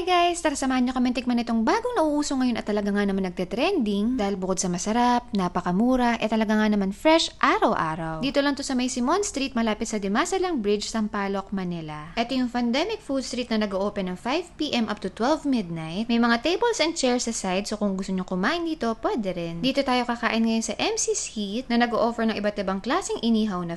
Hi guys! Tara samahan niyo kami tikman itong bagong nauuso ngayon at talaga nga naman nagte-trending dahil bukod sa masarap, napakamura, eh talaga nga naman fresh araw-araw. Dito lang to sa may Simon Street malapit sa Dimasalang Bridge, Sampaloc, Manila. Ito yung Pandemic Food Street na nag-open ng 5pm up to 12 midnight. May mga tables and chairs sa side so kung gusto niyo kumain dito, pwede rin. Dito tayo kakain ngayon sa MC's Heat na nag-offer ng iba't ibang klaseng inihaw na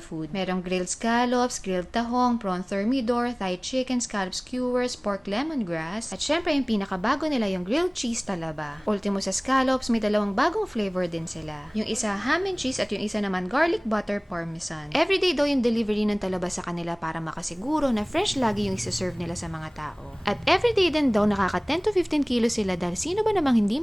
food. Merong grilled scallops, grilled tahong, prawn thermidor, Thai chicken, scallops skewers, pork lemongrass, at syempre yung pinakabago nila yung grilled cheese talaba. Ultimo sa scallops, may dalawang bagong flavor din sila. Yung isa ham and cheese at yung isa naman garlic butter parmesan. Everyday daw yung delivery ng talaba sa kanila para makasiguro na fresh lagi yung isa-serve nila sa mga tao. At everyday din daw nakaka 10 to 15 kilos sila dahil sino ba namang hindi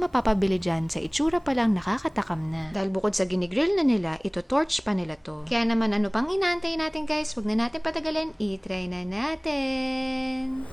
mapapabili dyan sa itsura pa lang nakakatakam na. Dahil bukod sa ginigrill na nila, ito torch pa nila to. Kaya naman ano pang inaantay natin guys, wag na natin patagalin, i-try na natin.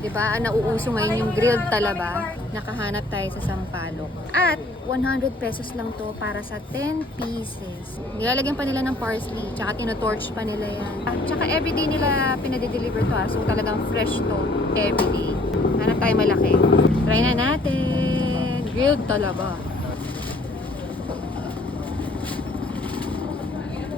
Diba, ang nauuso ngayon yung grilled talaba. Nakahanap tayo sa Sampaloc. At 100 pesos lang to para sa 10 pieces. Nilalagyan pa nila ng parsley, tsaka tinotorch pa nila yan. Ah, Tsaka everyday nila pinade-deliver to ah. So talagang fresh to everyday. Hanap tayo malaki. Try na natin. Grilled talaba.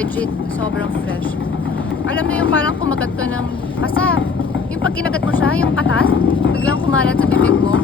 Legit, sobrang fresh. Alam mo yung parang kumagat ka ng basta, yung pag kinagat mo siya, yung katas, biglang kumalat sa bibig mo.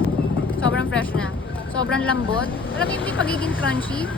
Sobrang fresh na. Sobrang lambot. Alam mo yung may pagiging crunchy,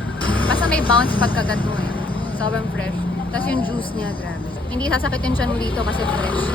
basta may bounce pagkagat mo eh. Sobrang fresh. Tapos yung juice niya, grabe. Hindi sasakit yung chan mo dito kasi fresh.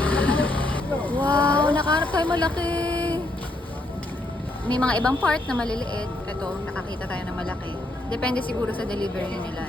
Wow, nakaharap tayo malaki. May mga ibang part na maliliit. Ito, nakakita tayo na malaki. Depende siguro sa delivery nila.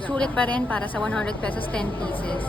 Sulit pa rin para sa 100 pesos, 10 pieces.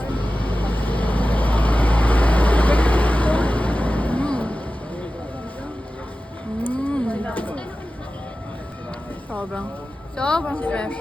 Mm. Mm. Sobrang, sobrang fresh.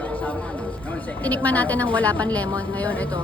Tinikman natin ng wala pang lemon. Ngayon, ito.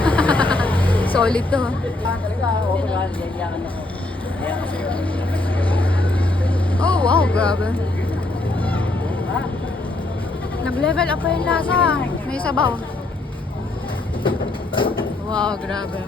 Solid to. Oh, wow, grabe. Nag-level up pa yung lasa. May sabaw. Wow, grabe.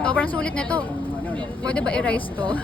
Sobrang sulit nito. Pwede ba i-rice to?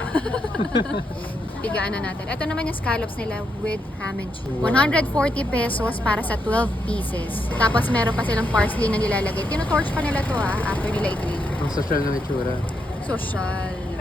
Pigaan na natin. Ito naman yung scallops nila with ham and cheese. 140 pesos para sa 12 pieces. Tapos meron pa silang parsley na nilalagay. Tinotorch pa nila to ah, after nila i-grill. Ang social ng itsura. Social.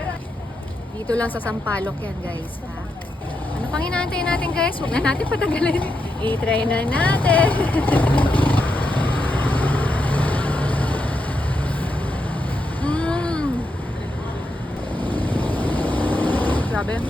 Dito lang sa Sampaloc yan, guys. Ha? Ano pang inaantay natin, guys? Huwag na natin patagalin. I-try na natin. mm. Grabe.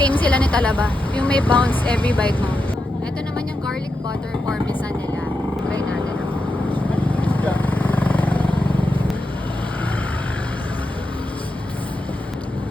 Same sila ni Talaba. Yung may bounce every bite mo. Ito naman yung garlic butter parmesan nila. Try natin.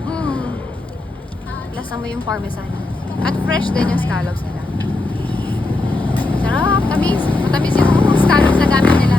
Mm. Lasa mo yung parmesan. At fresh din yung scallops nila. Sarap, tamis. Matamis yung scallops na gamit nila.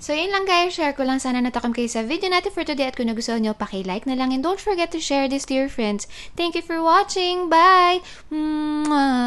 So yun lang guys, share ko lang sana natakam kayo sa video natin for today at kung nagustuhan nyo, paki-like na lang and don't forget to share this to your friends. Thank you for watching. Bye! Mwah!